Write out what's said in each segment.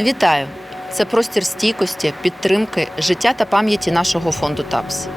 Вітаю! Це простір стійкості, підтримки, життя та пам'яті нашого фонду ТАПС.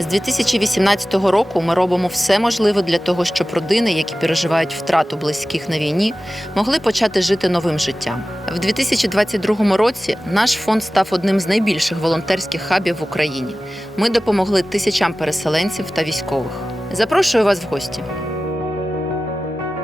З 2018 року ми робимо все можливе для того, щоб родини, які переживають втрату близьких на війні, могли почати жити новим життям. В 2022 році наш фонд став одним з найбільших волонтерських хабів в Україні. Ми допомогли тисячам переселенців та військових. Запрошую вас в гості.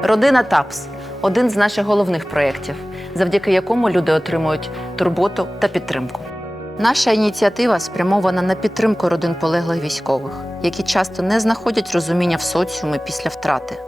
Родина ТАПС один з наших головних проєктів, завдяки якому люди отримують турботу та підтримку. Наша ініціатива спрямована на підтримку родин полеглих військових, які часто не знаходять розуміння в соціумі після втрати.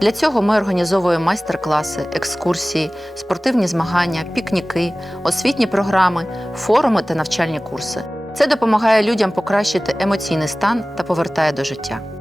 Для цього ми організовуємо майстер-класи, екскурсії, спортивні змагання, пікніки, освітні програми, форуми та навчальні курси. Це допомагає людям покращити емоційний стан та повертає до життя.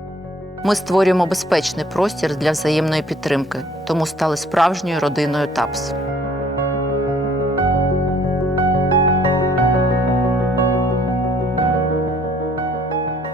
Ми створюємо безпечний простір для взаємної підтримки, тому стали справжньою родиною ТАПС.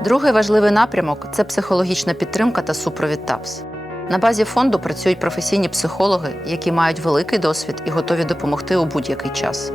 Другий важливий напрямок це психологічна підтримка та супровід ТАПС. На базі фонду працюють професійні психологи, які мають великий досвід і готові допомогти у будь-який час.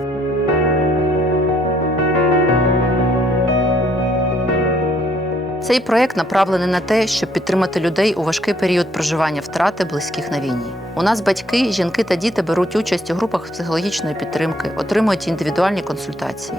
Цей проект направлений на те, щоб підтримати людей у важкий період проживання втрати близьких на війні. У нас батьки, жінки та діти беруть участь у групах психологічної підтримки, отримують індивідуальні консультації.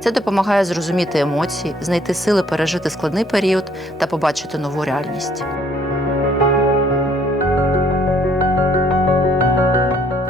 Це допомагає зрозуміти емоції, знайти сили пережити складний період та побачити нову реальність.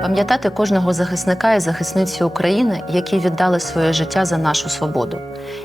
Пам'ятати кожного захисника і захисниці України, які віддали своє життя за нашу свободу,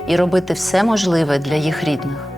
і робити все можливе для їх рідних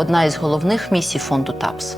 одна із головних місій фонду ТАПС.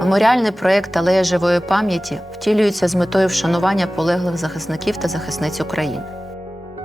Меморіальний проєкт Алея живої пам'яті втілюється з метою вшанування полеглих захисників та захисниць України.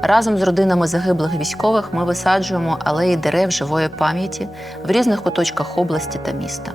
Разом з родинами загиблих військових ми висаджуємо алеї дерев живої пам'яті в різних куточках області та міста.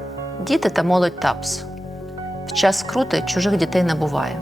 Діти та молодь ТАПС. Час скрути чужих дітей не буває.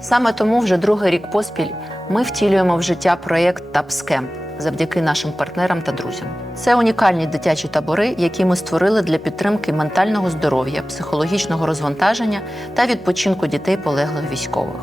Саме тому вже другий рік поспіль ми втілюємо в життя проєкт ТАПСКЕМП завдяки нашим партнерам та друзям. Це унікальні дитячі табори, які ми створили для підтримки ментального здоров'я, психологічного розвантаження та відпочинку дітей полеглих військових.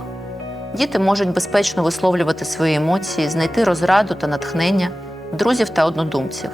Діти можуть безпечно висловлювати свої емоції, знайти розраду та натхнення, друзів та однодумців,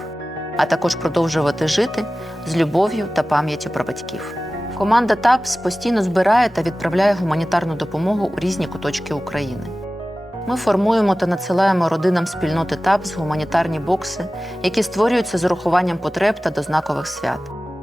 а також продовжувати жити з любов'ю та пам'яттю про батьків. Команда ТАПС постійно збирає та відправляє гуманітарну допомогу у різні куточки України. Ми формуємо та надсилаємо родинам спільноти ТАПС гуманітарні бокси, які створюються з урахуванням потреб та дознакових свят.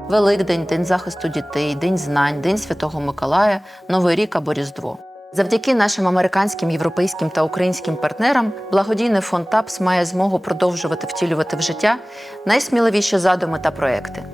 Великдень, День захисту дітей, День знань, День Святого Миколая, Новий рік або Різдво. Завдяки нашим американським, європейським та українським партнерам благодійний фонд ТАПС має змогу продовжувати втілювати в життя найсміливіші задуми та проекти.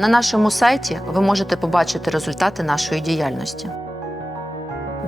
На нашому сайті ви можете побачити результати нашої діяльності.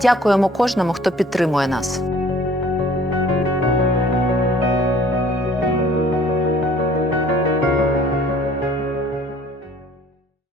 Дякуємо кожному, хто підтримує нас.